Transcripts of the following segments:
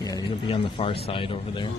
where he is? Yeah, he'll be on the far side over there.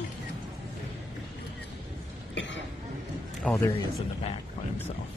Oh, there he is in the back by himself.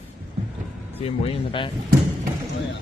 See him way in the back? Oh, yeah.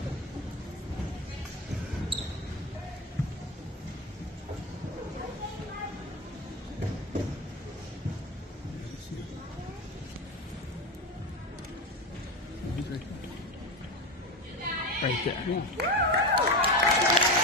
Right Right there. there. Yeah.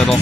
Middle.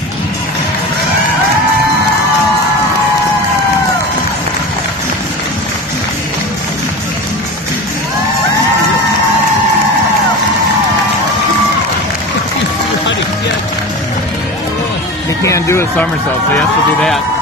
He can't do a somersault, so he has to do that.